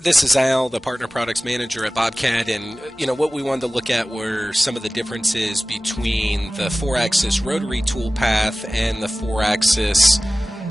This is Al, the partner products manager at BobCAD, and you know what we wanted to look at were some of the differences between the four-axis rotary toolpath and the four-axis,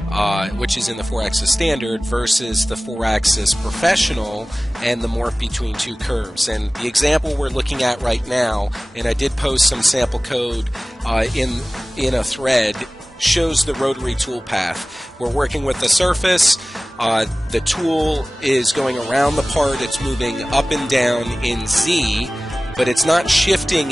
uh, which is in the four-axis standard, versus the four-axis professional and the morph between two curves. And the example we're looking at right now, and I did post some sample code uh, in in a thread shows the rotary tool path. We're working with the surface. Uh, the tool is going around the part. It's moving up and down in Z, but it's not shifting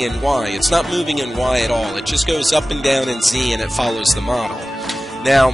in Y. It's not moving in Y at all. It just goes up and down in Z and it follows the model. Now,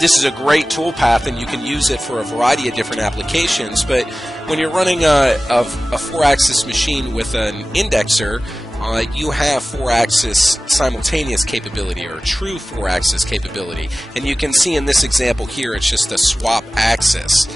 this is a great tool path and you can use it for a variety of different applications, but when you're running a, a, a four axis machine with an indexer, uh, you have four-axis simultaneous capability or true four-axis capability. And you can see in this example here, it's just a swap axis.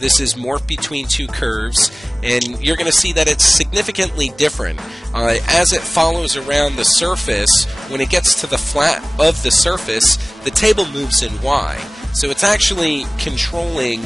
This is morph between two curves, and you're going to see that it's significantly different. Uh, as it follows around the surface, when it gets to the flat of the surface, the table moves in Y. So it's actually controlling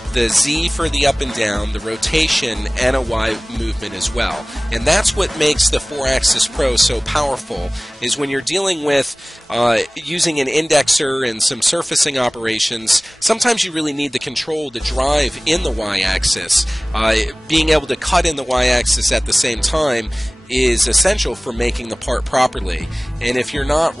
the Z for the up and down, the rotation, and a Y movement as well. And that's what makes the 4-Axis Pro so powerful, is when you're dealing with uh, using an indexer and some surfacing operations, sometimes you really need the control to drive in the Y-axis. Uh, being able to cut in the Y-axis at the same time is essential for making the part properly. And if you're not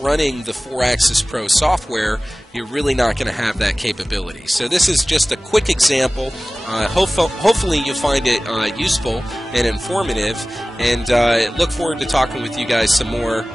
running the 4-Axis Pro software, you're really not going to have that capability. So this is just a quick example. Uh, hopefully you find it uh, useful and informative, and uh, look forward to talking with you guys some more